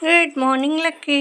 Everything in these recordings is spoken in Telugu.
Good morning Lucky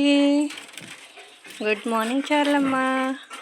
good morning చార్లమ్మ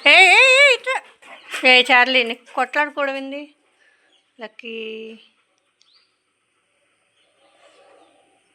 ఏ ఏ, చార్లీ నీకు కొట్లాడుకోవడమింది లక్కీ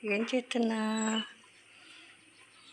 ఏం చేస్తున్నా?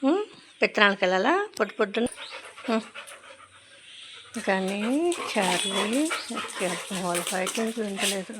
ఉం? విత్తనాలకు వెళ్ళాలా? పొద్దు పొద్దున కానీ చార్లీ వాళ్ళ ఫైటింగ్ వింటలేదు.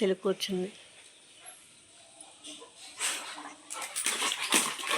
వెళ్ళి కూర్చుంది.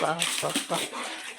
పాప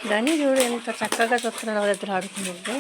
దాన్ని చూడు ఎంత చక్కగా చూస్తున్నాడు వాళ్ళిద్దరు ఆడుకుంటుంటే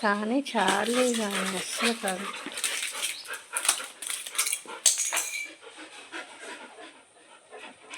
కానీ చార్లీ కానీ అస్సలు కాదు.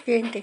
ఏంటి?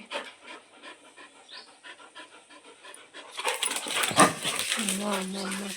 అమ్మో అమ్మో అమ్మో.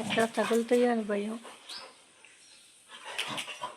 ఎక్కడ తగులుతాయో అని భయం.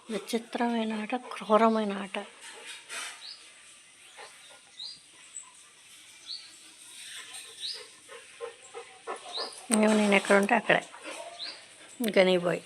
విచిత్రమైన ఆట క్రూరమైన ఆట. ఇంకా నేను ఎక్కడ ఉంటే అక్కడే. ఇంకా నీ పోయి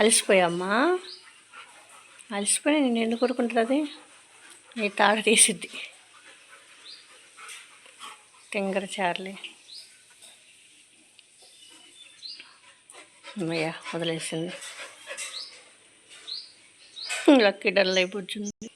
అలసిపోయామ్మా? అలసిపోయి నేను ఎందుకు కొడుకుంటుంది నీ తాడ తీసిద్ది. తింగర చార్లీ. అమ్మయ్య వదిలేసింది. లక్కీ డల్ అయిపోతుంది.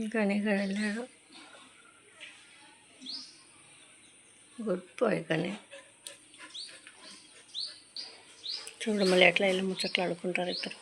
ఇంకా ఇక్కడ వెళ్ళాడు గుడ్ బాయ్ కానీ. చూడు మళ్ళీ ఎట్లా వెళ్ళి ముచ్చట్లు ఆడుకుంటారు ఇద్దరు.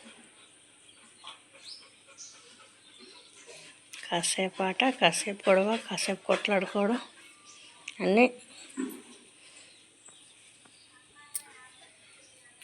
కాసేపు ఆట కాసేపు గొడవ కాసేపు కొట్లాడుకోవడం అన్నీ.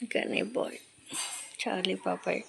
కానీ బాయ్ చార్లీ పాపాయ్